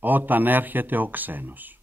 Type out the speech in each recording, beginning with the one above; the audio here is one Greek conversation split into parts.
Όταν έρχεται ο ξένος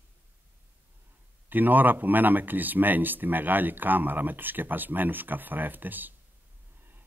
Την ώρα που μέναμε κλεισμένοι στη μεγάλη κάμαρα με τους σκεπασμένους καθρέφτες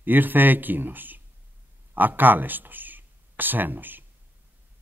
ήρθε εκείνος, ακάλεστος, ξένος.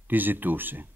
Τι ζητούσε.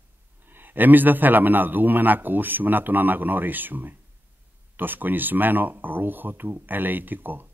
Εμείς δεν θέλαμε να δούμε, να ακούσουμε, να τον αναγνωρίσουμε. Το σκονισμένο ρούχο του ελεητικό.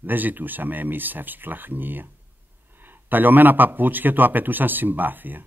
Δεν ζητούσαμε εμείς ευσπλαχνία. Τα λιωμένα παπούτσια του απαιτούσαν συμπάθεια.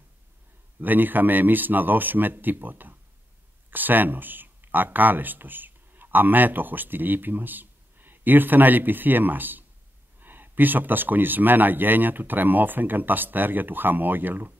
Δεν είχαμε εμείς να δώσουμε τίποτα. Ξένος, ακάλεστος, αμέτωχος στη λύπη μας, ήρθε να λυπηθεί εμάς. Πίσω από τα σκονισμένα γένια του τρεμόφεγγαν τα αστέρια του χαμόγελου,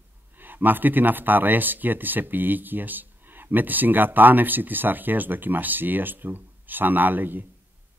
με αυτή την αυταρέσκεια της επιοίκειας, με τη συγκατάνευση της αρχές δοκιμασίας του, σαν άλεγε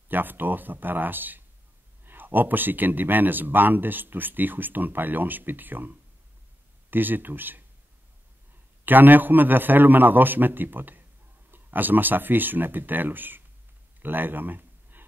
«Κι αυτό θα περάσει» όπως οι κεντυμένες μπάντες τους στίχους των παλιών σπιτιών. Τι ζητούσε; Κι αν έχουμε δεν θέλουμε να δώσουμε τίποτε. Ας μας αφήσουν επιτέλους, λέγαμε,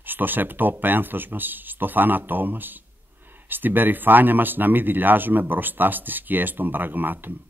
στο σεπτό πένθος μας, στο θάνατό μας, στην περηφάνεια μας να μην δηλιάζουμε μπροστά στις σκιές των πραγμάτων.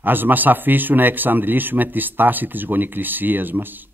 Ας μας αφήσουν να εξαντλήσουμε τη στάση της γονικλησίας μας,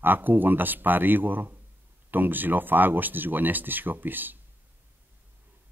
ακούγοντας παρήγορο τον ξυλοφάγο στις γωνιές της σιωπής.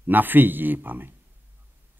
Να φύγει, είπαμε.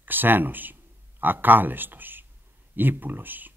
Ξένος, ακάλεστος, ύπουλος.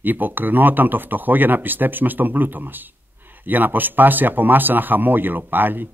Υποκρινόταν το φτωχό για να πιστέψουμε στον πλούτο μας. Για να αποσπάσει από μας ένα χαμόγελο πάλι,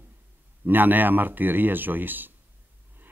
μια νέα μαρτυρία ζωής.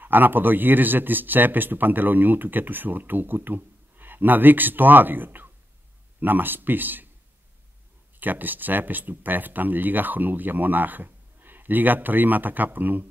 Αναποδογύριζε τις τσέπες του παντελονιού του και του σουρτούκου του, να δείξει το άδειο του, να μας πείσει. Και από τις τσέπες του πέφταν λίγα χνούδια μονάχα λίγα τρίματα καπνού,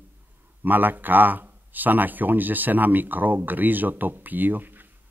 μαλακά σαν να χιόνιζε σε ένα μικρό γκρίζο τοπίο,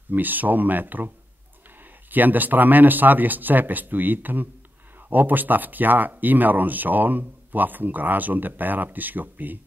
μισό μέτρο, και οι αντεστραμμένες άδειες τσέπες του ήταν όπως τα αυτιά ήμερων ζώων που αφουγκράζονται πέρα από τη σιωπή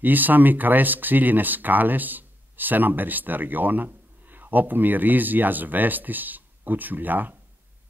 ή σαν μικρές ξύλινες σκάλες σε έναν περιστεριώνα όπου μυρίζει ασβέστης, κουτσουλιά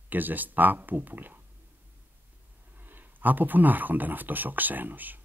και ζεστά πούπουλα. Από πού να έρχονταν αυτός ο ξένος;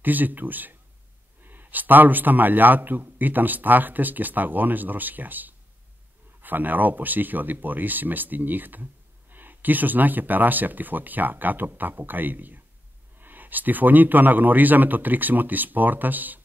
Τι ζητούσε; Στάλου στα μαλλιά του ήταν στάχτες και σταγόνες δροσιάς. Φανερό πως είχε οδηπορήσει μες στη νύχτα κι ίσως να είχε περάσει από τη φωτιά κάτω από τα αποκαίδια. Στη φωνή του αναγνωρίζαμε το τρίξιμο της πόρτας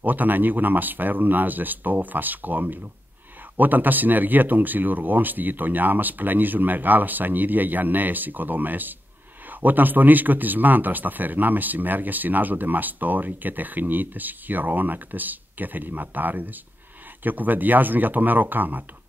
όταν ανοίγουν να μας φέρουν ένα ζεστό φασκόμηλο όταν τα συνεργεία των ξυλουργών στη γειτονιά μας πλανίζουν μεγάλα σανίδια για νέες οικοδομές όταν στον ίσκιο της μάντρας τα θερινά μεσημέρια συνάζονται μαστόροι και τεχνίτες, χειρόνακτες και θεληματάριδες και κουβεντιάζουν για το μεροκάματο.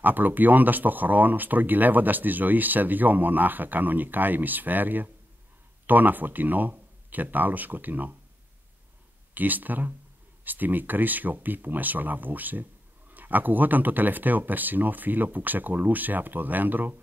Απλοποιώντας το χρόνο, στρογγυλεύοντας τη ζωή σε δυο μονάχα κανονικά ημισφαίρια, τόνα φωτεινό και τ' άλλο σκοτεινό. Κι ύστερα, στη μικρή σιωπή που μεσολαβούσε, ακουγόταν το τελευταίο περσινό φύλλο που ξεκολούσε από το δέντρο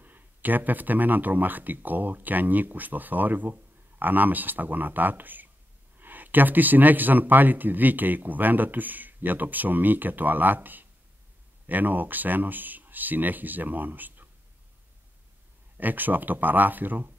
και έπεφτε με έναν τρομακτικό και ανήκουστο θόρυβο ανάμεσα στα γόνατά τους και αυτοί συνέχιζαν πάλι τη δίκαιη κουβέντα τους για το ψωμί και το αλάτι ενώ ο ξένος συνέχιζε μόνος του. Έξω από το παράθυρο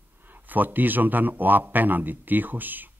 φωτίζονταν ο απέναντι τείχος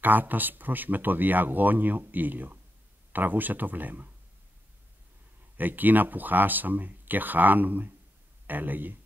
κάτασπρος με το διαγώνιο ήλιο. Τραβούσε το βλέμμα. Εκείνα που χάσαμε και χάνουμε, έλεγε,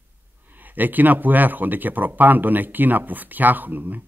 Εκείνα που έρχονται και προπάντων εκείνα που φτιάχνουμε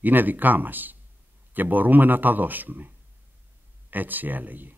είναι δικά μας και μπορούμε να τα δώσουμε. Έτσι έλεγε.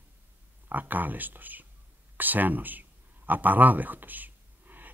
Ακάλεστος, ξένος, απαράδεκτος.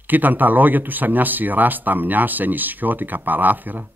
Κι ήταν τα λόγια του σαν μια σειρά σταμιά σε νησιώτικα παράθυρα,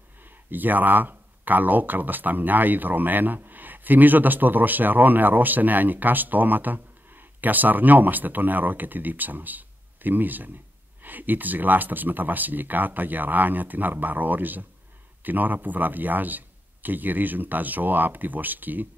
γερά, καλόκαρδα σταμιά ιδρωμένα, θυμίζοντας το δροσερό νερό σε νεανικά στόματα και ασαρνιόμαστε το νερό και τη δίψα μας. Θυμίζανε ή τις γλάστρες με τα βασιλικά, τα γεράνια, την αρμπαρόριζα, την ώρα που βραδιάζει και γυρίζουν τα ζώα από τη βοσκή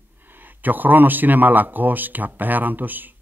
και ο χρόνος είναι μαλακός και απέραντος,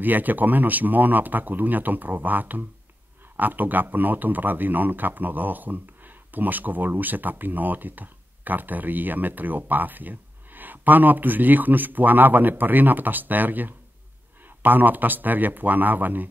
διακεκομένος μόνο από τα κουδούνια των προβάτων, από τον καπνό των βραδινών καπνοδόχων που μοσκοβολούσε ταπεινότητα, καρτερία, μετριοπάθεια, πάνω από τους λίχνους που ανάβανε πριν από τα στέρια, πάνω από τα στέρια που ανάβανε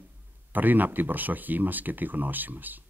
πριν από την προσοχή μας και τη γνώση μας.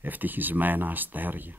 Ευτυχισμένα αστέρια,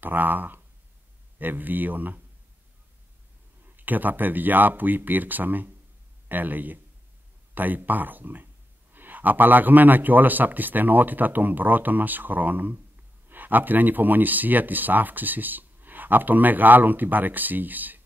πρά, ευίωνα και τα παιδιά που υπήρξαμε, έλεγε, τα υπάρχουμε. απαλλαγμένα κιόλας από τη στενότητα των πρώτων μας χρόνων, από την ανυπομονησία της αύξησης, από τον μεγάλων την παρεξήγηση.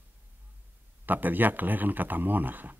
Τα παιδιά κλαίγαν κατά μόναχα,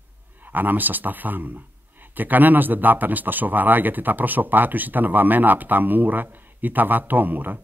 ανάμεσα στα θάμνα, και κανένας δεν τα έπαιρνε στα σοβαρά γιατί τα πρόσωπά τους ήταν βαμμένα από τα μούρα ή τα βατόμουρα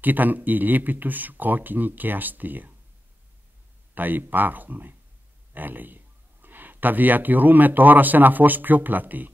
και ήταν η λύπη τους κόκκινη και αστεία. Τα υπάρχουμε, έλεγε. Τα διατηρούμε τώρα σε ένα φως πιο πλατή,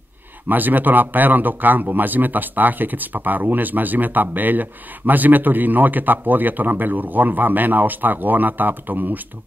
μαζί με τον απέραντο κάμπο, μαζί με τα στάχια και τις παπαρούνες, μαζί με τα μπέλια, μαζί με το λινό και τα πόδια των αμπελουργών βαμμένα ως τα γόνατα από το μούστο.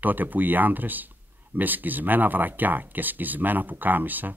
Τότε που οι άντρες με σκισμένα βρακιά και σκισμένα πουκάμισα,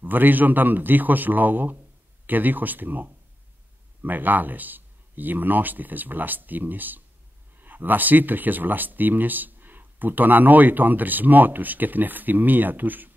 βρίζονταν δίχως λόγο και δίχως θυμό. Μεγάλες, γυμνόστιθες βλαστήμιες, δασίτριχες βλαστήμιες που τον ανόητο αντρισμό τους και την ευθυμία τους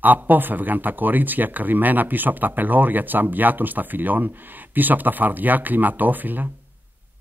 απόφευγαν τα κορίτσια κρυμμένα πίσω από τα πελώρια τσαμπιάτων στα σταφυλιών, πίσω από τα φαρδιά κλιματόφυλλα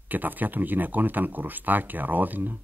και τα αυτιά των γυναικών ήταν κρουστά και ρόδινα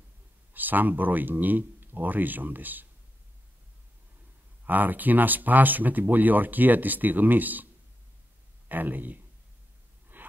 σαν πρωινοί ορίζοντες αρκεί να σπάσουμε την πολιορκία της στιγμής, έλεγε.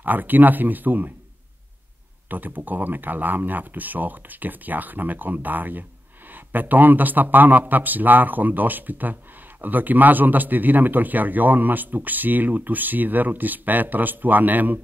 Αρκεί να θυμηθούμε. Τότε που κόβαμε καλάμια από τους όχτους και φτιάχναμε κοντάρια, πετώντας τα πάνω από τα ψηλά αρχοντόσπιτα, δοκιμάζοντας τη δύναμη των χεριών μας, του ξύλου, του σίδερου, της πέτρας, του ανέμου,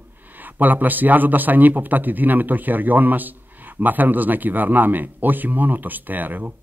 πολλαπλασιάζοντας ανύποπτα τη δύναμη των χεριών μας, μαθαίνοντας να κυβερνάμε όχι μόνο το στέρεο,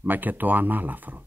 μα και το ανάλαφρο.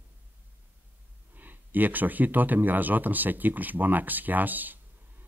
Η εξοχή τότε μοιραζόταν σε κύκλους μοναξιάς,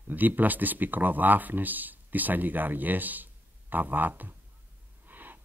δίπλα στις πικροδάφνες, τις αλληγαριές, τα βάτα.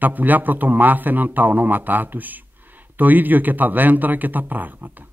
Τα πουλιά πρωτομάθαιναν τα ονόματά τους, το ίδιο και τα δέντρα και τα πράγματα.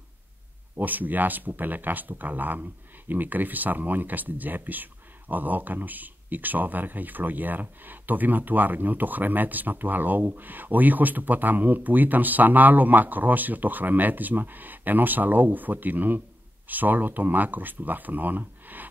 Ο σουλιάς που πελεκάς στο καλάμι, η μικρή φυσαρμόνικα στην τσέπη σου, ο δόκανος, η ξόβεργα, η φλογέρα, το βήμα του αρνιού, το χρεμέτισμα του αλόγου, ο ήχος του ποταμού που ήταν σαν άλλο μακρόσυρτο χρεμέτισμα ενός αλόγου φωτεινού σ' όλο το μάκρος του δαφνώνα,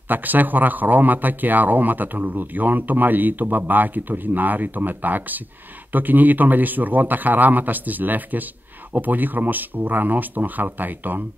τα ξέχωρα χρώματα και αρώματα των λουλουδιών, το μαλλί, το μπαμπάκι, το λινάρι, το μετάξι, το κυνήγι των μελισσουργών, τα χαράματα στις λεύκες, ο πολύχρωμος ουρανός των χαλταϊτών,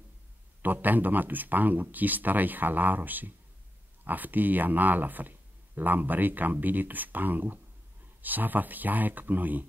το τέντομα του σπάγκου κι ύστερα η χαλάρωση, αυτή η ανάλαφρη, λαμπρή καμπύλη του σπάγκου, σαν βαθιά εκπνοή,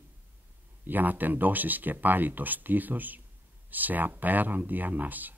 για να τεντώσεις και πάλι το στήθος σε απέραντη ανάσα.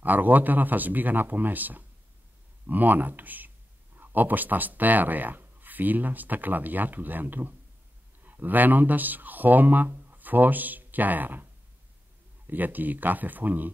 Αργότερα θα σμπήγαν από μέσα, μόνα τους, όπως τα στέρεα φύλλα στα κλαδιά του δέντρου, δένοντας χώμα, φως και αέρα. Γιατί η κάθε φωνή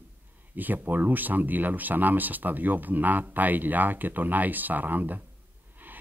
είχε πολλούς αντίλαλους ανάμεσα στα δυο βουνά, τα ηλιά και τον Άι Σαράντα,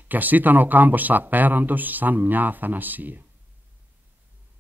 κι ας ήταν ο κάμπος απέραντος σαν μια αθανασία.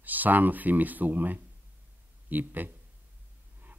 Σαν θυμηθούμε, είπε,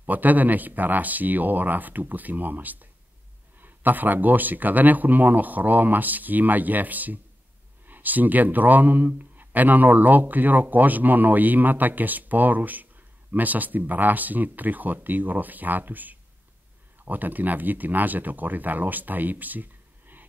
ποτέ δεν έχει περάσει η ώρα αυτού που θυμόμαστε. Τα φραγκόσικα δεν έχουν μόνο χρώμα, σχήμα, γεύση. Συγκεντρώνουν έναν ολόκληρο κόσμο νοήματα και σπόρους μέσα στην πράσινη τριχωτή γροθιά τους. Όταν την αυγή τεινάζεται ο κορυδαλός στα ύψη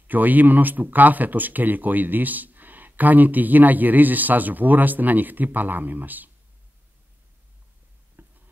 και ο ύμνος του κάθετος και λικοειδής κάνει τη γη να γυρίζει σαν σβούρα στην ανοιχτή παλάμη μας.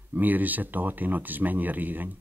Μύριζε τότε η νοτισμένη ρίγανη,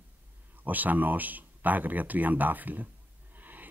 ο σανός, τα άγρια τριαντάφυλλα.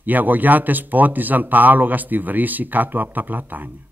Οι αγωγιάτες πότιζαν τα άλογα στη βρύση κάτω από τα πλατάνια.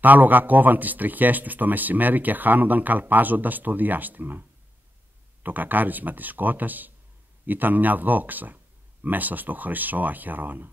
Τα άλογα κόβαν τις τριχές τους το μεσημέρι και χάνονταν καλπάζοντας το διάστημα. Το κακάρισμα της κότας ήταν μια δόξα μέσα στο χρυσό αχερώνα.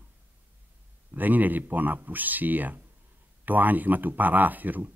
Δεν είναι λοιπόν απουσία το άνοιγμα του παράθυρου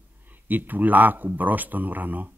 ή του λάκου μπρος στον ουρανό.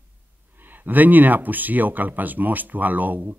Δεν είναι απουσία ο καλπασμός του αλόγου,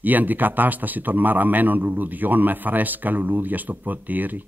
η αντικατάσταση των μαραμένων λουλουδιών με φρέσκα λουλούδια στο ποτήρι,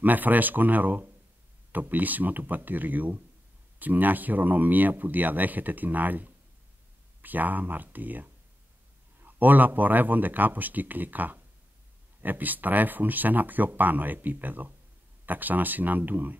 με φρέσκο νερό, το πλήσιμο του πατηριού και μια χειρονομία που διαδέχεται την άλλη. Ποια αμαρτία. Όλα πορεύονται κάπως κυκλικά επιστρέφουν σε ένα πιο πάνω επίπεδο. Τα ξανασυναντούμε.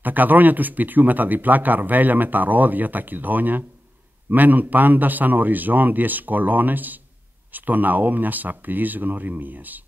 Τα καδρόνια του σπιτιού με τα διπλά καρβέλια, με τα ρόδια, τα κιδόνια, μένουν πάντα σαν οριζόντιες κολόνες στο ναό μιας απλής γνωριμίας.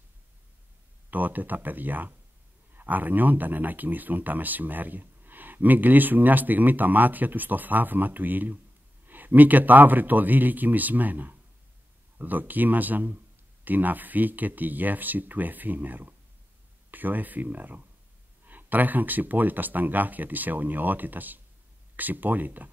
Τότε τα παιδιά αρνιόντανε να κοιμηθούν τα μεσημέρια, μην κλείσουν μια στιγμή τα μάτια τους στο θαύμα του ήλιου, μη και τα αύρει το δίλη κοιμισμένα δοκίμαζαν την αφή και τη γεύση του εφήμερου. Πιο εφήμερο. Τρέχαν ξυπόλυτα στα αγκάθια της αιωνιότητας, ξυπόλυτα,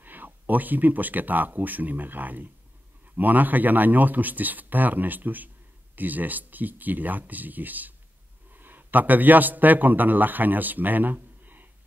όχι μήπως και τα ακούσουν οι μεγάλοι, μονάχα για να νιώθουν στις φτέρνες τους τη ζεστή κοιλιά της γης. Τα παιδιά στέκονταν λαχανιασμένα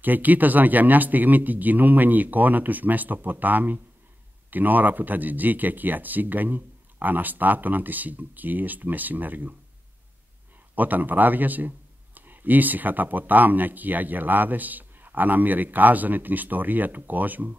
και κοίταζαν για μια στιγμή την κινούμενη εικόνα τους μέσα στο ποτάμι την ώρα που τα τζιτζίκια και οι ατσίγκανοι αναστάτωναν τις συνοικίες του μεσημεριού. Όταν βράδιαζε, ήσυχα τα ποτάμια και οι αγελάδες αναμυρικάζανε την ιστορία του κόσμου,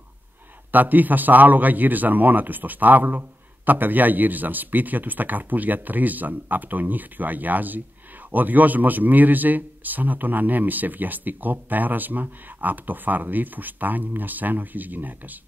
τα τίθασα άλογα γύριζαν μόνα τους στο στάβλο, τα παιδιά γύριζαν σπίτια τους, τα καρπούζια τρίζαν από το νύχτιο αγιάζι, ο δυόσμος μύριζε σαν να τον ανέμισε βιαστικό πέρασμα από το φαρδί φουστάνι μιας ένοχης γυναίκας.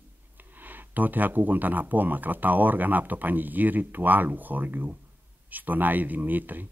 Τότε ακούγονταν απόμακρα τα όργανα από το πανηγύρι του άλλου χωριού, στον Άι Δημήτρη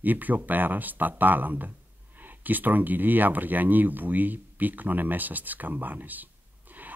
ή πιο πέρα στα Τάλαντα και η στρογγυλή αυριανή βουή πύκνωνε μέσα στις καμπάνες.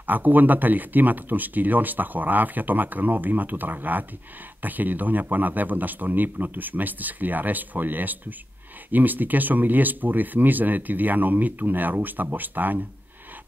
Ακούγονταν τα λιχτήματα των σκυλιών στα χωράφια, το μακρινό βήμα του δραγάτη, τα χελιδόνια που αναδεύονταν στον ύπνο τους μέσα στις χλιαρές φωλιές τους, οι μυστικές ομιλίες που ρυθμίζανε τη διανομή του νερού στα μποστάνια,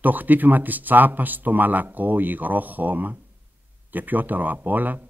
το χτύπημα της τσάπας στο μαλακό υγρό χώμα και πιότερο απ' όλα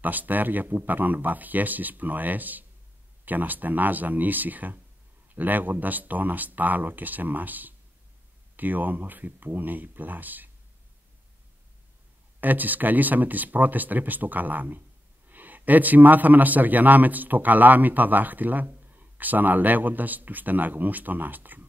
τα στέρια που παίρναν βαθιές εισπνοές και αναστενάζαν ήσυχα λέγοντας το ένα στάλο και σε μας τι όμορφη που είναι η πλάση. Έτσι σκαλίσαμε τις πρώτες τρύπες στο καλάμι. Έτσι μάθαμε να σεργιανάμε στο καλάμι τα δάχτυλα ξαναλέγοντας τους στεναγμούς των άστρων.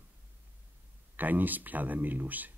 Κανείς πια δεν μιλούσε.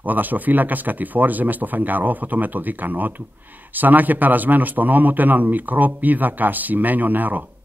Ο δασοφύλακας κατηφόριζε μες στο φεγγαρόφωτο με το δίκανό του, σαν να είχε περασμένο στον ώμο του έναν μικρό πίδακα ασημένιο νερό.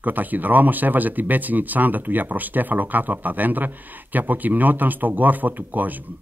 Και ο ταχυδρόμος έβαζε την πέτσινη τσάντα του για προσκέφαλο κάτω από τα δέντρα και αποκοιμιόταν στον κόρφο του κόσμου.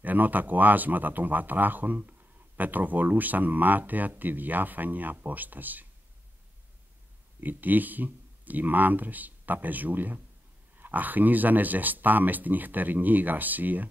Ενώ τα κοάσματα των βατράχων πετροβολούσαν μάταια τη διάφανη απόσταση. Οι τείχοι, οι μάντρες, τα πεζούλια αχνίζανε ζεστά μες στην νυχτερινή υγρασία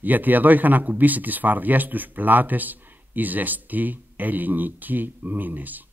γιατί εδώ είχαν ακουμπήσει τις φαρδιές τους πλάτες οι ζεστοί ελληνικοί μήνες.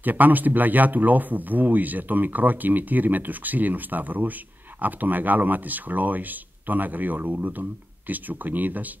Και πάνω στην πλαγιά του λόφου βούιζε το μικρό κημητήρι με τους ξύλινους σταυρούς από το μεγάλωμα της χλώης, των αγριολούλουδων, της τσουκνίδας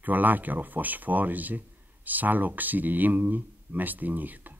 και ολάκερο φωσφόριζε σαν λοξιλίμνη μες στη νύχτα.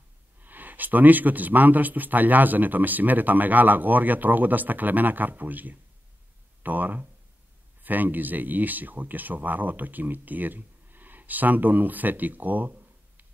Στον ίσιο της μάντρας τους σταλιάζανε το μεσημέρι τα μεγάλα αγόρια τρώγοντας τα κλεμμένα καρπούζια. Τώρα φέγγιζε ήσυχο και σοβαρό το κημητήρι, σαν τον ουθετικό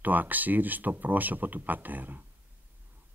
το αξίριστο πρόσωπο του πατέρα.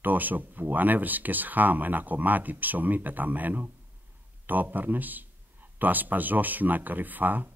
Τόσο που αν έβρισκες χάμω ένα κομμάτι ψωμί πεταμένο, το έπαιρνες, το ασπαζόσουν κρυφά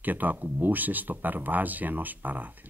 και το ακουμπούσες στο περβάζι ενός παράθυρου.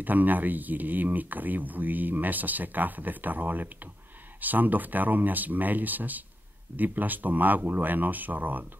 Ήταν μια ρηγυλή μικρή βουή μέσα σε κάθε δευτερόλεπτο, σαν το φτερό μιας μέλισσας δίπλα στο μάγουλο ενός ορόδου.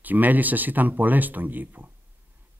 Κι οι μέλισσες ήταν πολλές στον κήπο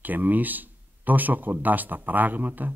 και εμείς τόσο κοντά στα πράγματα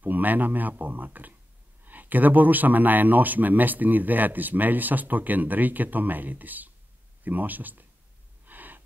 που μέναμε απόμακροι και δεν μπορούσαμε να ενώσουμε μέσα στην ιδέα της μέλισσας το κεντρί και το μέλι της. Θυμόσαστε;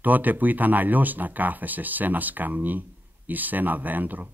Τότε που ήταν αλλιώς να κάθεσαι σε ένα σκαμνί ή σε ένα δέντρο,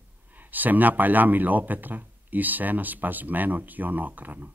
σε μια παλιά μιλόπετρα ή σε ένα σπασμένο κοιονόκρανο.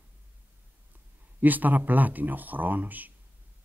Ύστερα πλάτινε ο χρόνος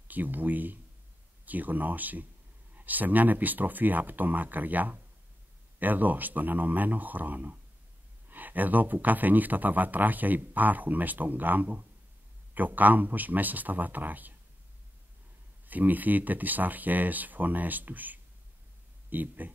και η βουή και η γνώση σε μια επιστροφή από το μακριά εδώ στον ενωμένο χρόνο. Εδώ που κάθε νύχτα τα βατράχια υπάρχουν μέσα στον κάμπο και ο κάμπος μέσα στα βατράχια. Θυμηθείτε τις αρχαίες φωνές τους, είπε,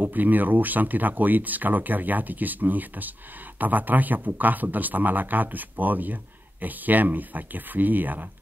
που πλημμυρούσαν την ακοή της καλοκαιριάτικης νύχτας, τα βατράχια που κάθονταν στα μαλακά τους πόδια, εχέμηθα και φλίαρα,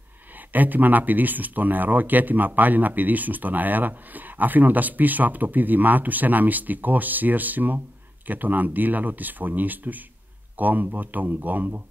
έτοιμα να πηδήσουν στο νερό και έτοιμα πάλι να πηδήσουν στον αέρα, αφήνοντας πίσω από το πίδημά τους ένα μυστικό σύρσιμο και τον αντίλαλο της φωνής τους, κόμπο τον κόμπο,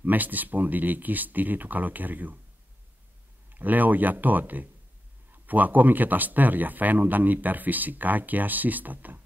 μες στη σπονδυλική στήλη του καλοκαιριού. Λέω για τότε, που ακόμη και τα στέρια φαίνονταν υπερφυσικά και ασύστατα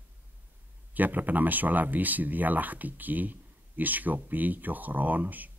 και έπρεπε να μεσολαβήσει διαλλακτική η σιωπή και ο χρόνος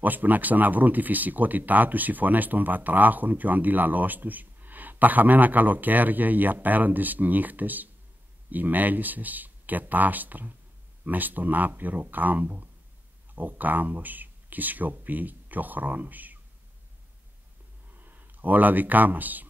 ώσπου να ξαναβρούν τη φυσικότητά τους οι φωνές των βατράχων και ο αντίλαλός τους, τα χαμένα καλοκαίρια, οι απέραντες νύχτες, οι μέλισσες και τα άστρα μες στον άπειρο κάμπο, ο κάμπος και η σιωπή και ο χρόνος. Όλα δικά μας,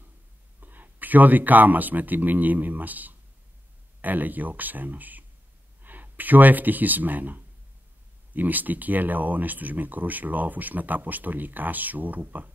πιο δικά μας με τη μνήμη μας, έλεγε ο ξένος. Πιο ευτυχισμένα, οι μυστικοί ελαιώνες τους μικρούς λόβους με τα αποστολικά σούρουπα,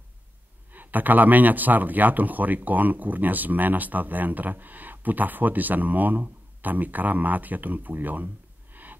τα καλαμένια τσαρδιά των χωρικών κουρνιασμένα στα δέντρα που τα φώτιζαν μόνο τα μικρά μάτια των πουλιών,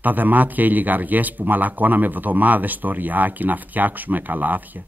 τα δεμάτια οι λιγαριές που μαλακώναμε βδομάδες στο ριάκι να φτιάξουμε καλάθια,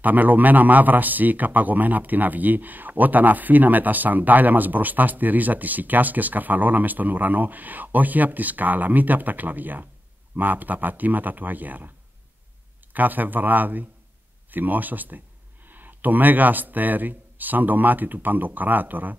τα μελωμένα μαύρα σίκα παγωμένα από την αυγή όταν αφήναμε τα σαντάλια μας μπροστά στη ρίζα της οικιάς και σκαρφαλώναμε στον ουρανό όχι από τη σκάλα, μήτε από τα κλαδιά, μα από τα πατήματα του αγέρα. Κάθε βράδυ, θυμόσαστε, το μέγα αστέρι, σαν το μάτι του Παντοκράτορα,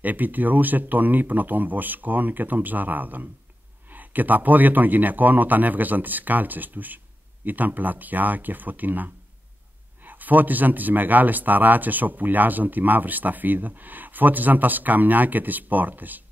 επιτηρούσε τον ύπνο των βοσκών και των ψαράδων. Και τα πόδια των γυναικών όταν έβγαζαν τις κάλτσες τους ήταν πλατιά και φωτεινά. Φώτιζαν τις μεγάλες ταράτσες όπου λιάζαν τη μαύρη σταφίδα, φώτιζαν τα σκαμιά και τις πόρτες.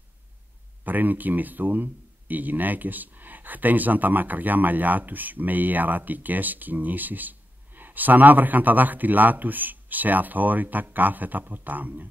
Πριν κοιμηθούν, οι γυναίκες χτένιζαν τα μακριά μαλλιά τους με ιερατικές κινήσεις, σαν άβρεχαν τα δάχτυλά τους σε αθόρυτα κάθετα ποτάμια,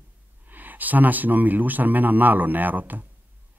σαν να συνομιλούσαν με έναν άλλον έρωτα,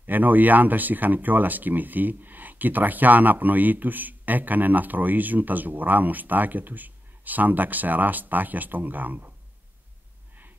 ενώ οι άντρες είχαν κιόλας κοιμηθεί και η τραχιά αναπνοή τους έκανε να θροίζουν τα σγουρά μουστάκια τους σαν τα ξερά στάχια στον κάμπο.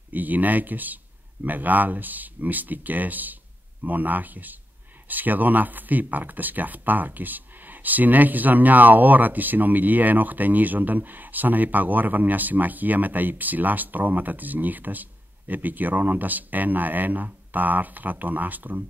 Οι γυναίκες, μεγάλες, μυστικές, μονάχες, σχεδόν αυθύπαρκτες και αυτάρκεις, συνέχιζαν μια αόρατη συνομιλία ενώ χτενίζονταν σαν να υπαγόρευαν μια συμμαχία με τα υψηλά στρώματα της νύχτας, επικυρώνοντας ένα-ένα τα άρθρα των άστρων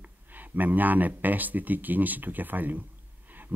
με μια ανεπαίσθητη κίνηση του κεφαλιού.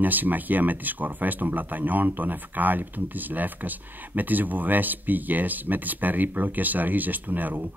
Μια συμμαχία με τις κορφές των πλατανιών, των ευκάλυπτων της Λεύκας, με τις βουβές πηγές, με τις περίπλοκες ρίζες του νερού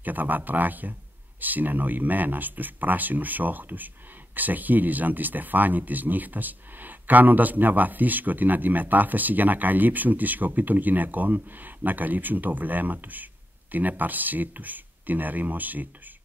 και τα βατράχια, συνεννοημένα στους πράσινους όχτους, ξεχύλιζαν τη στεφάνη της νύχτας κάνοντας μια βαθύσκιοτη αντιμετάθεση για να καλύψουν τη σιωπή των γυναικών, να καλύψουν το βλέμμα τους, την έπαρσή τους, την ερήμωσή τους.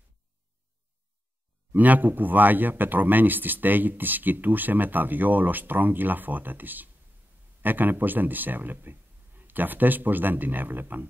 Μια κουκουβάγια πετρωμένη στη στέγη τη κοιτούσε με τα δυο ολοστρόγγυλα φώτα της. Έκανε πως δεν τις έβλεπε και αυτές πως δεν την έβλεπαν.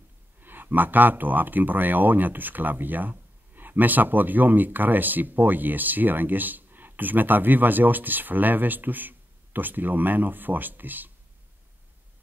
Μα κάτω από την προαιώνια του σκλαβιά, μέσα από δυο μικρές υπόγειες σύραγγες, τους μεταβίβαζε ως τις φλέβες τους το στυλωμένο φως της.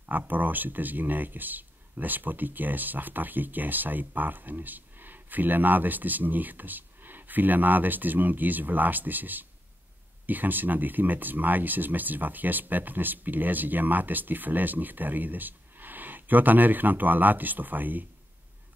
Απρόσιτες γυναίκες, δεσποτικές, αυταρχικές, αϊπάρθενες, φιλενάδες της νύχτας, φιλενάδες της μουγγής βλάστησης, είχαν συναντηθεί με τις μάγισσες μες στις βαθιές πέτρινες σπηλιές γεμάτες τυφλές νυχτερίδες και όταν έριχναν το αλάτι στο φαΐ,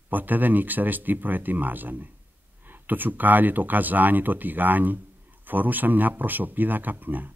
ποτέ δεν ήξερες τι προετοιμάζανε. Το τσουκάλι, το καζάνι, το τηγάνι φορούσαν μια προσωπίδα καπνιά.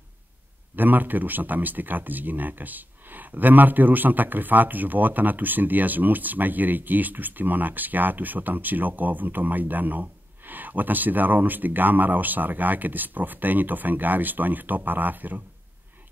Δεν μαρτυρούσαν τα μυστικά της γυναίκας. Δεν μαρτυρούσαν τα κρυφά τους βότανα, τους συνδυασμούς της μαγειρικής τους, τη μοναξιά τους όταν ψιλοκόβουν το μαϊντανό, όταν σιδερώνουν στην κάμαρα ως αργά και τις προφταίνει το φεγγάρι στο ανοιχτό παράθυρο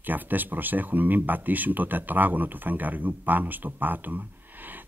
και αυτές προσέχουν μην πατήσουν το τετράγωνο του φεγγαριού πάνω στο πάτωμα,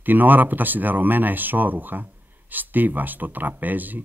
την ώρα που τα σιδερωμένα εσώρουχα, στίβα στο τραπέζι,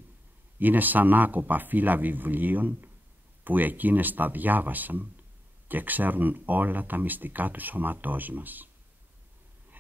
είναι σαν άκοπα φύλλα βιβλίων που εκείνες τα διάβασαν και ξέρουν όλα τα μυστικά του σώματός μας.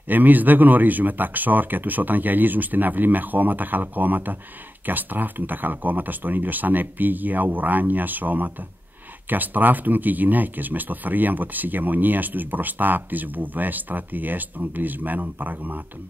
Εμείς δεν γνωρίζουμε τα ξόρκια τους όταν γυαλίζουν στην αυλή με χώματα χαλκόματα και αστράφτουν τα χαλκόματα στον ήλιο σαν επίγεια ουράνια σώματα και αστράφτουν και οι γυναίκες μες στο θρίαμβο της ηγεμονίας τους μπροστά από τις βουβές στρατιές των κλεισμένων πραγμάτων.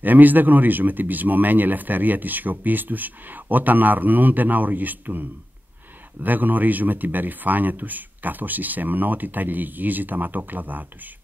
Εμείς δεν γνωρίζουμε την πεισμωμένη ελευθερία της σιωπής τους όταν αρνούνται να οργιστούν δεν γνωρίζουμε την περηφάνεια τους καθώς η σεμνότητα λυγίζει τα ματόκλαδά τους.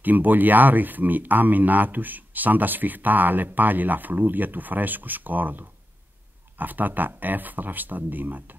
Την πολυάριθμη άμυνά τους σαν τα σφιχτά αλεπάλιλα φλούδια του φρέσκου σκόρδου. Αυτά τα εύθραυστα ντύματα.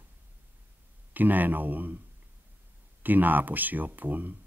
Τι να εννοούν, τι να αποσιωπούν.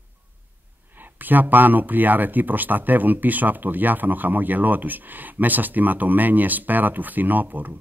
Ποια πάνω πλιαρετοί προστατεύουν πίσω από το διάφανο χαμόγελό τους μέσα στη ματωμένη εσπέρα του φθινόπορου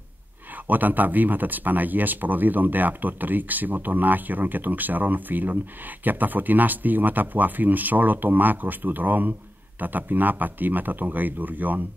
όταν τα βήματα της Παναγίας προδίδονται από το τρίξιμο των άχυρων και των ξερών φύλων και από τα φωτεινά στίγματα που αφήνουν σ' όλο το μάκρος του δρόμου τα ταπεινά πατήματα των γαϊδουριών,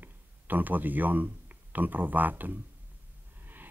των ποδιών, των προβάτων.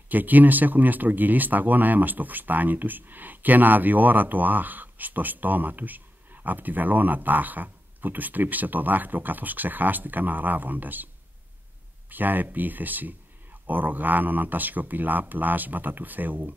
Και εκείνες έχουν μια στρογγυλή σταγόνα αίμα στο φουστάνι τους και ένα αδιόρατο αχ στο στόμα τους από τη βελόνα τάχα που τους τρύψε το δάχτυλο καθώς ξεχάστηκαν αράβοντας. Ποια επίθεση οργάνωναν τα σιωπηλά πλάσματα του Θεού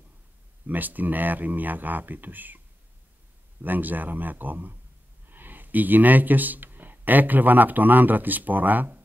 με στην έρημη αγάπη τους. Δεν ξέραμε ακόμα. Οι γυναίκες έκλεβαν από τον άντρα τη σπορά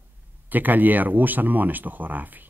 και καλλιεργούσαν μόνες το χωράφι.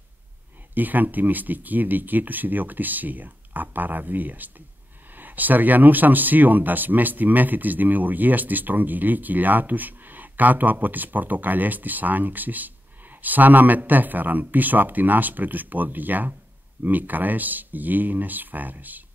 Είχαν τη μυστική δική τους ιδιοκτησία, απαραβίαστη. Σεριανούσαν σύοντας μες στη μέθη της δημιουργίας της στρογγυλή κοιλιά τους κάτω από τις πορτοκαλιές της άνοιξης σαν να μετέφεραν πίσω από την άσπρη τους ποδιά μικρές γήινες σφαίρες.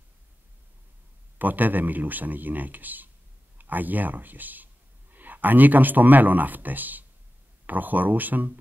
Ποτέ δεν μιλούσαν οι γυναίκες, αγέροχες. Ανήκαν στο μέλλον αυτές. Προχωρούσαν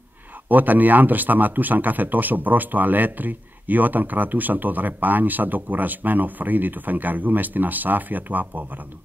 όταν οι άντρες σταματούσαν κάθε τόσο μπρος το αλέτρι ή όταν κρατούσαν το δρεπάνι σαν το κουρασμένο φρύδι του φεγγαριού μες στην ασάφεια του απόβραδου.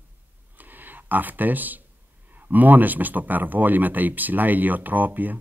Αυτές, μόνες μες στο περβόλι με τα υψηλά ηλιοτρόπια,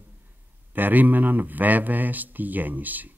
περίμεναν βέβαιες τη γέννηση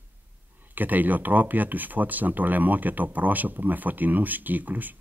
και τα ηλιοτρόπια τους φώτισαν το λαιμό και το πρόσωπο με φωτεινούς κύκλους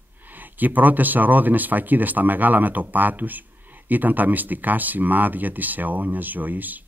και οι πρώτες ρόδινες φακίδες στα μεγάλα μετωπά τους ήταν τα μυστικά σημάδια της αιώνιας ζωής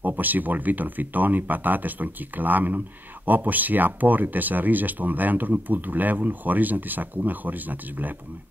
όπως η βολβή των φυτών, οι πατάτες των κυκλάμινων, όπως οι απόρριτες ρίζες των δέντρων που δουλεύουν χωρίς να τις ακούμε, χωρίς να τις βλέπουμε.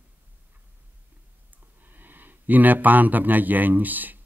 «Είναι πάντα μια γέννηση»,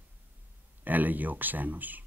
έλεγε ο ξένος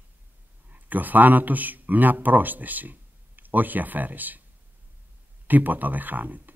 και ο θάνατος μια πρόσθεση, όχι αφαίρεση. Τίποτα δεν χάνεται.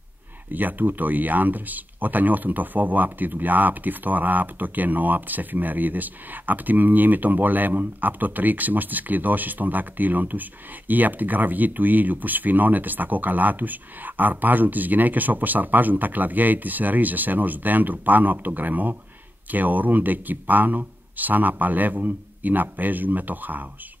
Για τούτο οι άντρες, όταν νιώθουν το φόβο από τη δουλειά, από τη φθορά, από το κενό, από τις εφημερίδες, από τη μνήμη των πολέμων, από το τρίξιμο στις κλειδώσεις των δακτύλων τους ή από την κραυγή του ήλιου που σφινώνεται στα κόκαλά τους, αρπάζουν τις γυναίκες όπως αρπάζουν τα κλαδιά ή τις ρίζες ενός δέντρου πάνω από τον κρεμό και ορούνται εκεί πάνω σαν να παλεύουν ή να παίζουν με το χάος.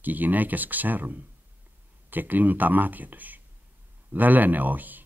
Και οι γυναίκες ξέρουν και κλείνουν τα μάτια τους. Δεν λένε όχι.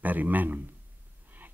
Περιμένουν.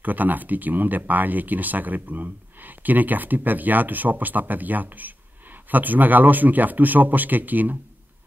Και όταν αυτοί κοιμούνται πάλι εκείνες αγρυπνούν και είναι και αυτοί παιδιά τους όπως τα παιδιά τους. Θα τους μεγαλώσουν και αυτούς όπως και εκείνα.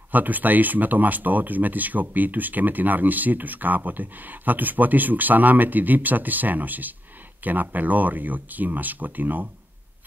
Θα τους ταΐσουν με το μαστό τους, με τη σιωπή τους και με την αρνησή τους κάποτε. Θα τους ποτίσουν ξανά με τη δίψα της Ένωσης. Και ένα πελώριο κύμα σκοτεινό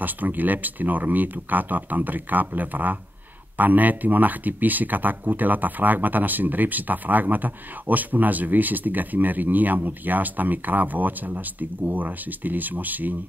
θα στρογγυλέψει την ορμή του κάτω από τα αντρικά πλευρά, πανέτοιμο να χτυπήσει κατά κούτελα τα φράγματα, να συντρίψει τα φράγματα, ώσπου να σβήσει στην καθημερινή αμμουδιά, στα μικρά βότσαλα, στην κούραση, στη λησμοσύνη,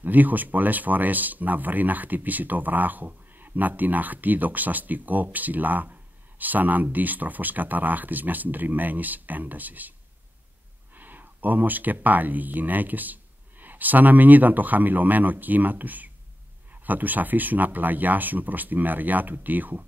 δίχως πολλές φορές να βρει να χτυπήσει το βράχο, να την αχτεί δοξαστικό ψηλά, σαν αντίστροφος καταράχτης μιας συντριμμένης έντασης. Όμως και πάλι οι γυναίκες σαν να μην είδαν το χαμηλωμένο κύμα τους, θα τους αφήσουν να πλαγιάσουν προς τη μεριά του τείχου,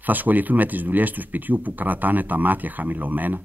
θα ασχοληθούν με τις δουλειές του σπιτιού που κρατάνε τα μάτια χαμηλωμένα,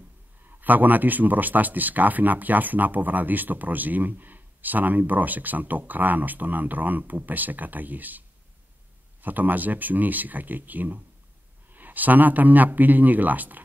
θα γονατίσουν μπροστά στη σκάφη να πιάσουν από βραδύ στο προζύμι, σαν να μην πρόσεξαν το κράνος των ανδρών που πέσε κατά γης. Θα το μαζέψουν ήσυχα και εκείνο, σαν να ήταν μια πύληνη γλάστρα.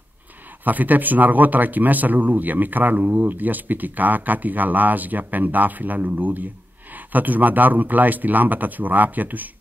Θα φυτέψουν αργότερα εκεί μέσα λουλούδια, μικρά λουλούδια, σπιτικά, κάτι γαλάζια, πεντάφυλλα λουλούδια. Θα τους μαντάρουν πλάι στη λάμπα τα τσουράπια τους,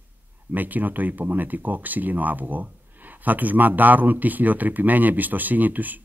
με εκείνο το υπομονετικό ξύλινο αυγό. Θα τους μαντάρουν τη χιλιοτρυπημένη εμπιστοσύνη τους,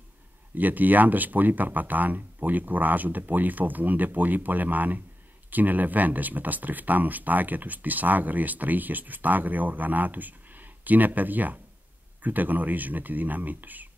γιατί οι άντρες πολύ περπατάνε, πολύ κουράζονται, πολύ φοβούνται, πολύ πολεμάνε και είναι λεβέντες με τα στριφτά μουστάκια τους, τις άγριες τρίχες τους, τα άγρια όργανά τους και είναι παιδιά και ούτε γνωρίζουν τη δύναμή τους.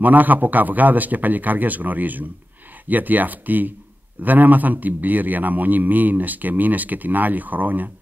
Μονάχα από καυγάδες και παλικαριές γνωρίζουν, γιατί αυτοί δεν έμαθαν την πλήρη αναμονή μήνες και μήνες και την άλλη χρόνια.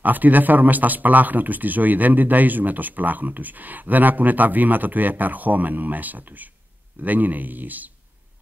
Αυτοί δεν φέρουν στα σπλάχνα τους τη ζωή, δεν την ταΐζουν με το σπλάχνο τους, δεν ακούνε τα βήματα του επερχόμενου μέσα τους. Δεν είναι υγιής,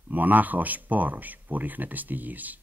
μονάχα ο σπόρος που ρίχνεται στη γης.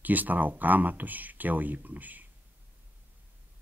Κι ύστερα ο κάματος και ο ύπνος.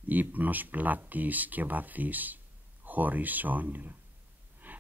Ύπνος πλατής και βαθύς, χωρίς όνειρα.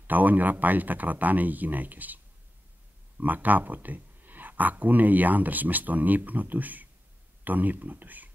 Τα όνειρα πάλι τα κρατάνε οι γυναίκες. Μα κάποτε ακούνε οι άντρες μες στον ύπνο τους τον ύπνο τους.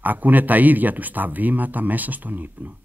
Ακούνε τα ίδια τους τα βήματα μέσα στον ύπνο.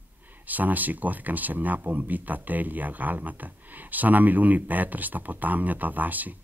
Σαν να σηκώθηκαν σε μια πομπή τα τέλεια γάλματα, σαν να μιλούν οι πέτρες, τα ποτάμια, τα δάση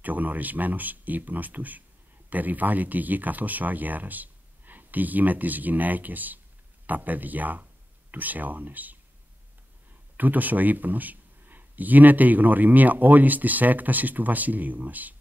και ο γνωρισμένος ύπνος τους περιβάλλει τη γη καθώς ο αγέρας, τη γη με τις γυναίκες, τα παιδιά, τους αιώνες. Τούτος ο ύπνος γίνεται η γνωριμία όλης της έκτασης του βασιλείου μας.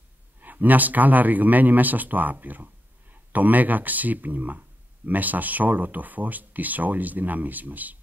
μια σκάλα ρηγμένη μέσα στο άπειρο, το μέγα ξύπνημα μέσα σ' όλο το φως της όλης δύναμής μας.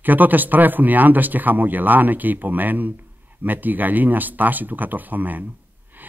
Και τότε στρέφουν οι άντρες και χαμογελάνε και υπομένουν με τη γαλήνια στάση του κατορθωμένου,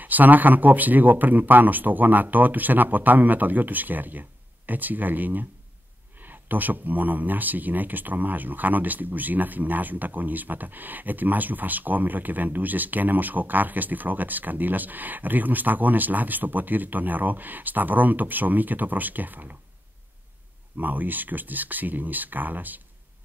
σαν να είχαν κόψει λίγο πριν πάνω στο γόνατό τους ένα ποτάμι με τα δυο τους χέρια. Έτσι η γαλήνια Τόσο που μόνο μιας οι γυναίκες τρομάζουν, χάνονται στην κουζίνα, θυμιάζουν τα κονίσματα, ετοιμάζουν φασκόμηλο και βεντούζες και ένεμο χοκάρχια στη φλόγα της καντήλας, ρίχνουν σταγόνες λάδι στο ποτήρι το νερό, σταυρώνουν το ψωμί και το προσκέφαλο. Μα ο ίσκιος της ξύλινης σκάλας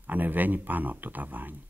ανεβαίνει πάνω από το ταβάνι.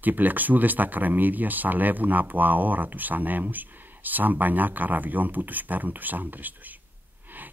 Και οι πλεξούδες στα κρεμμύδια σαλεύουν από αόρατους ανέμους, σαν μπανιά καραβιών που τους παίρνουν τους άντρες τους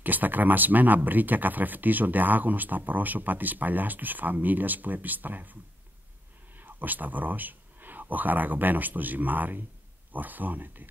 και στα κρεμασμένα μπρίκια καθρεφτίζονται άγνωστα πρόσωπα της παλιάς τους φαμίλιας που επιστρέφουν. Ο σταυρός, ο χαραγμένος στο ζυμάρι, ορθώνεται.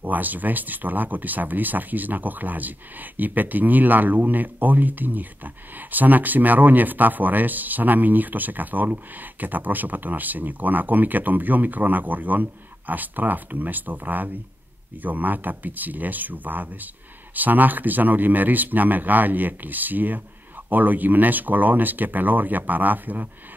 Ο ασβέστης στο λάκκο της αυλής αρχίζει να κοχλάζει. Οι πετινοί λαλούνε όλη τη νύχτα, σαν να ξημερώνει εφτά φορές, σαν να μην νύχτωσε καθόλου και τα πρόσωπα των αρσενικών, ακόμη και των πιο μικρών αγοριών, αστράφτουν μες στο βράδυ, γιωμάτα πιτσιλιές σουβάδες, σαν να χτιζαν ολιμερείς μια μεγάλη εκκλησία, ολογυμνές κολόνες και πελώρια παράθυρα,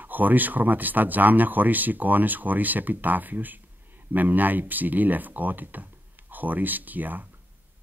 χωρίς χρωματιστά τζάμια, χωρίς εικόνες, χωρίς επιτάφιους, με μια υψηλή λευκότητα, χωρίς σκιά,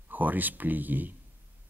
χωρίς πληγή,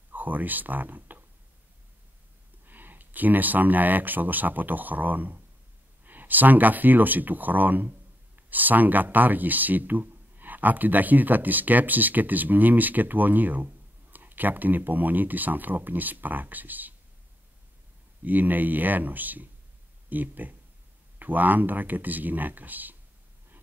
χωρίς θάνατο. Κι είναι σαν μια έξοδος από το χρόνο, σαν καθήλωση του χρόνου, σαν κατάργησή του, από την ταχύτητα της σκέψης και της μνήμης και του ονείρου και από την υπομονή της ανθρώπινης πράξης. Είναι η ένωση, είπε, του άντρα και της γυναίκας,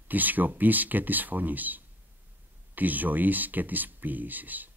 της σιωπής και της φωνής, της ζωής και της ποίησης.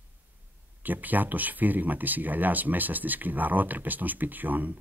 Και πια το σφύριγμα της ηγαλιάς μέσα στις κλειδαρότρυπες των σπιτιών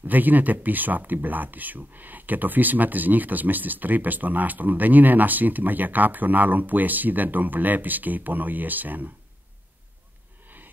δεν γίνεται πίσω από την πλάτη σου και το φύσιμα της νύχτας μες στις τρύπες των άστρων δεν είναι ένα σύνθημα για κάποιον άλλον που εσύ δεν τον βλέπεις και υπονοεί εσένα.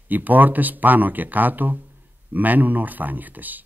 Οι πόρτες πάνω και κάτω μένουν ορθάνυχτες.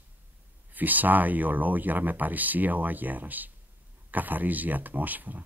Φυσάει ολόγερα με παρησία ο αγέρας. Καθαρίζει η ατμόσφαιρα.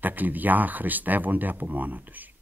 Τα κλειδιά χρηστεύονται από μόνα τους.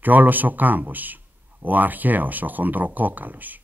Κι όλος ο κάμπος, ο αρχαίος, ο χοντροκόκαλος,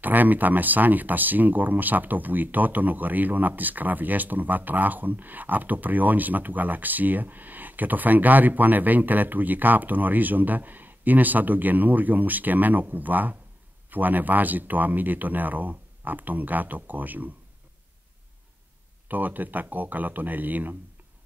τρέμει τα μεσάνυχτα σύγκορμος από το βουητό των γρήλων, από τις κραυγές των βατράχων, από το πριόνισμα του γαλαξία και το φεγγάρι που ανεβαίνει τελετουργικά από τον ορίζοντα είναι σαν τον καινούριο μου σκεμμένο κουβά που ανεβάζει το αμήλυτο νερό από τον κάτω κόσμο. Τότε τα κόκαλα των Ελλήνων,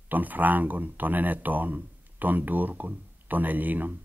των Φράγκων, των Ενετών, των Τούρκων, των Ελλήνων,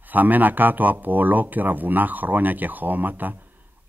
θα μένα κάτω από ολόκληρα βουνά χρόνια και χώματα,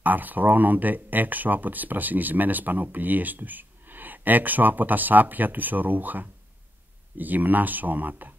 αρθρώνονται έξω από τις πρασινισμένες πανοπλίες τους, έξω από τα σάπια τους ρούχα, γυμνά σώματα,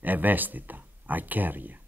ευαίσθητα, ακέρια,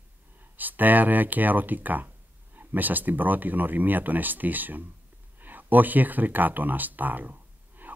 στέρεα και ερωτικά, μέσα στην πρώτη γνωριμία των αισθήσεων, όχι εχθρικά τον αστάλο,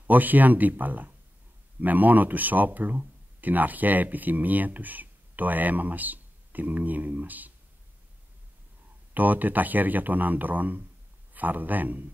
όχι αντίπαλα, με μόνο τους όπλο, την αρχαία επιθυμία τους, το αίμα μας, τη μνήμη μας. Τότε τα χέρια των ανδρών φαρδένουν.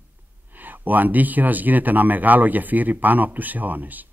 Ο αντίχειρας γίνεται ένα μεγάλο γεφύρι πάνω από τους αιώνες.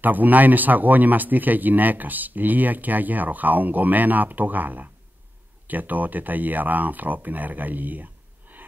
Τα βουνά είναι σαγόνιμα στήθια γυναίκας, λία και αγέροχα, ογκωμένα από το γάλα και τότε τα ιερά ανθρώπινα εργαλεία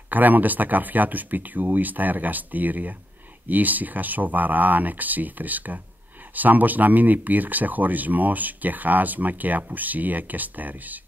κρέμονται στα καρφιά του σπιτιού ή στα εργαστήρια ήσυχα, σοβαρά, ανεξίθρισκα σαν πως να μην υπήρξε χωρισμός και χάσμα και απουσία και στέρηση.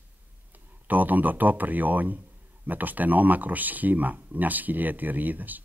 Το οδοντοτό πριόνι με το στενόμακρο σχήμα μιας χιλιετηρίδας,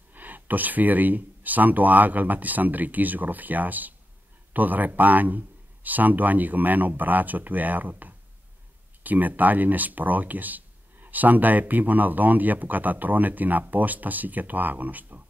το σφυρί σαν το άγαλμα της αντρικής γροθιάς, το δρεπάνι σαν το ανοιγμένο μπράτσο του έρωτα, και οι μετάλλινες πρόκες σαν τα επίμονα δόντια που κατατρώνε την απόσταση και το άγνωστο.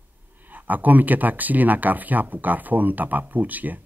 Ακόμη και τα ξύλινα καρφιά που καρφώνουν τα παπούτσια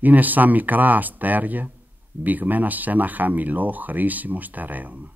είναι σαν μικρά αστέρια μπηγμένα σε ένα χαμηλό χρήσιμο στερέωμα.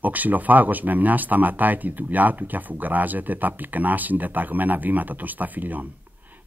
Ο ξυλοφάγος με μια σταματάει τη δουλειά του και αφουγκράζεται τα πυκνά συντεταγμένα βήματα των σταφυλιών,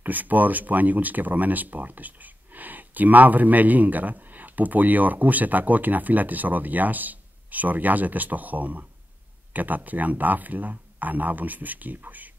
τους σπόρους που ανοίγουν τις κευρωμένες πόρτες τους. Και η μαύρη μελίγκρα που πολιορκούσε τα κόκκινα φύλλα της ροδιάς σοριάζεται στο χώμα και τα τριαντάφυλλα ανάβουν στους κήπους.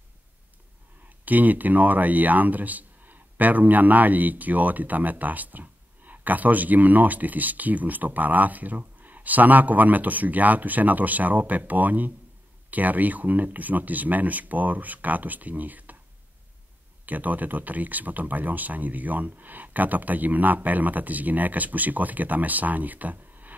Κίνη την ώρα οι άντρες παίρνουν μια άλλη οικειότητα μετάστρα καθώς γυμνόστιθοι σκύβουν στο παράθυρο σαν άκοβαν με το σουγιά τους ένα δροσερό πεπόνι και ρίχουνε τους νοτισμένους σπόρους κάτω στη νύχτα. Και τότε το τρίξιμο των παλιών σανιδιών κάτω από τα γυμνά πέλματα της γυναίκας που σηκώθηκε τα μεσάνυχτα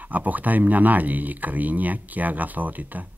αποκτάει μια άλλη ειλικρίνεια και αγαθότητα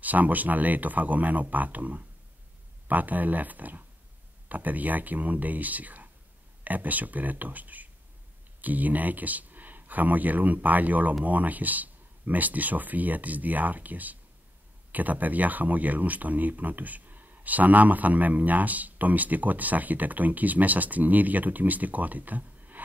σαν πως να λέει το φαγωμένο πάτωμα. Πάτα ελεύθερα. Τα παιδιά κοιμούνται ήσυχα. Έπεσε ο πυρετός τους. Και οι γυναίκες χαμογελούν πάλι ολομόναχες μες στη σοφία της διάρκειας και τα παιδιά χαμογελούν στον ύπνο τους σαν άμαθαν με μιας το μυστικό της αρχιτεκτονικής μέσα στην ίδια του τη μυστικότητα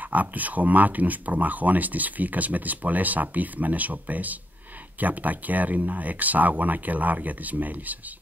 από τους χωμάτινους προμαχώνες της φύκας με τις πολλές απίθμενες οπές και από τα κέρινα εξάγωνα κελάρια της μέλισσας.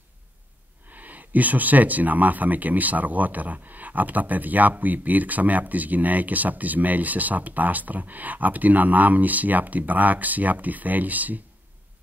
Ίσως έτσι να μάθαμε κι εμείς αργότερα από τα παιδιά που υπήρξαμε, από τις γυναίκες, από τις μέλισσες, από τα άστρα, από την ανάμνηση, από την πράξη, από τη θέληση,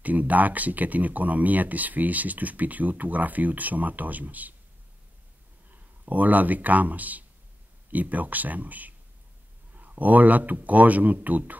την τάξη και την οικονομία της φύσης του σπιτιού του γραφείου του σώματός μας. «Όλα δικά μας», είπε ο ξένος, «όλα του κόσμου τούτου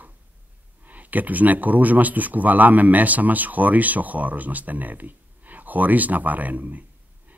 και τους νεκρούς μας τους κουβαλάμε μέσα μας χωρίς ο χώρος να στενεύει, χωρίς να βαραίνουμε.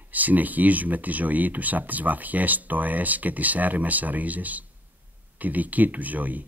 Συνεχίζουμε τη ζωή τους από τις βαθιές τοές και τις έρημες ρίζες, τη δική τους ζωή,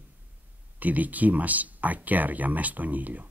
τη δική μας ακέρια μες στον ήλιο.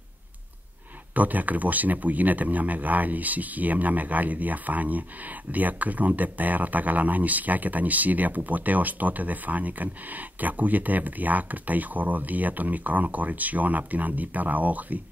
Τότε ακριβώς είναι που γίνεται μια μεγάλη ησυχία, μια μεγάλη διαφάνεια. Διακρίνονται πέρα τα γαλανά νησιά και τα νησίδια που ποτέ ως τότε δεν φάνηκαν και ακούγεται ευδιάκριτα η χοροδία των μικρών κοριτσιών από την αντίπερα όχθη,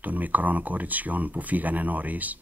των μικρών κοριτσιών που φύγανε νωρίς,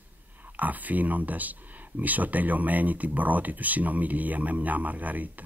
αφήνοντας μισοτελειωμένη την πρώτη τους συνομιλία με μια μαργαρίτα.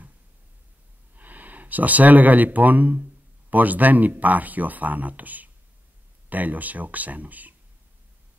Σας έλεγα λοιπόν πως δεν υπάρχει ο θάνατος τέλειωσε ο ξένος.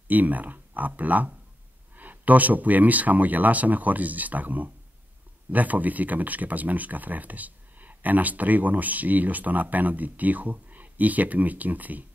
Ήμερα, απλά, τόσο που εμείς χαμογελάσαμε χωρίς δισταγμό. Δεν φοβηθήκαμε τους σκεπασμένους καθρέφτες. Ένας τρίγωνος ήλιος στον απέναντι τοίχο είχε επιμηκυνθεί.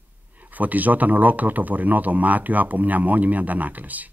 Φωτιζόταν ολόκληρο το βορεινό δωμάτιο από μια μόνιμη αντανάκλαση.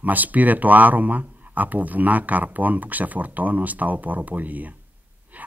Μας πήρε το άρωμα από βουνά καρπών που ξεφορτώναν στα οποροπολία.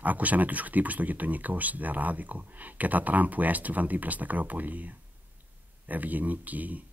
Ακούσαμε τους χτύπους στο γειτονικό σιδεράδικο και τα τραμ που έστριβαν δίπλα στα κρεοπολία ευγενική,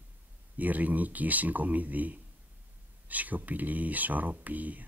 ειρηνική συγκομιδή, σιωπηλή ισορροπία.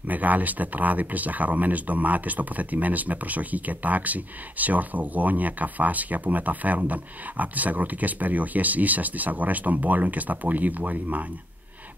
Μεγάλες τετράδιπλες ζαχαρωμένες ντομάτες τοποθετημένες με προσοχή και τάξη σε ορθογόνια καφάσια που μεταφέρονταν από τις αγροτικές περιοχές ίσα στις αγορές των πόλων και στα πολύβουα λιμάνια.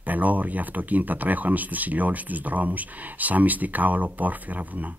Πελώρια αυτοκίνητα τρέχαν στους ηλιόλους τους δρόμους σαν μυστικά ολοπόρφυρα βουνά.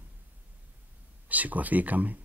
Σηκωθήκαμε,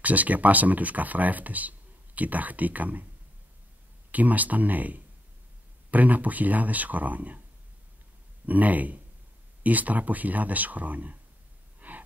ξεσκεπάσαμε τους καθρέφτες, κοιταχτήκαμε κι ήμασταν νέοι πριν από χιλιάδες χρόνια. Νέοι ύστερα από χιλιάδες χρόνια.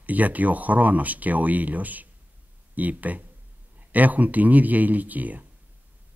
Γιατί ο χρόνος και ο ήλιος, είπε, έχουν την ίδια ηλικία,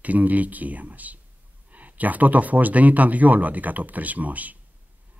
την ηλικία μας. Και αυτό το φως δεν ήταν διόλου αντικατοπτρισμός,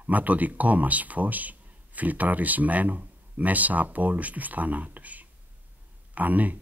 μα το δικό μας φως φιλτραρισμένο μέσα από όλους τους θανάτους. Α ναι,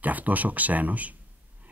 και αυτός ο ξένος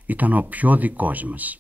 ήταν ο πιο δικός μας.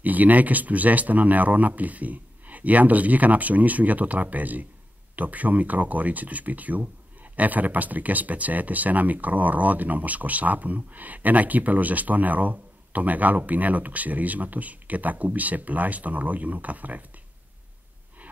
Οι γυναίκες του ζέσταναν νερό να πληθεί. Οι άντρες βγήκαν να ψωνίσουν για το τραπέζι. Το πιο μικρό κορίτσι του σπιτιού έφερε παστρικές πετσέτες, ένα μικρό ρόδινο μοσκοσάπνου, ένα κύπελο ζεστό νερό, το μεγάλο πινέλο του ξυρίσματος και τα κούμπησε πλάι στον ολόγυμνο καθρέφτη.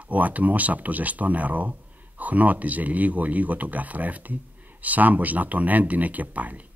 Ο ατμός από το ζεστό νερό χνώτιζε λίγο-λίγο τον καθρέφτη, σαν να τον έντυνε και πάλι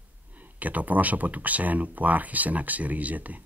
και το πρόσωπο του ξένου που άρχισε να ξυρίζεται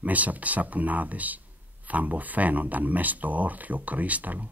μέσα από τις σαπουνάδες θα μποφαίνονταν μέσα στο όρθιο κρίσταλο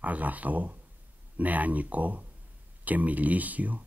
αγαθό, νεανικό και μιλίχιο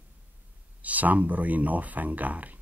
σαν πρωινό φεγγάρι.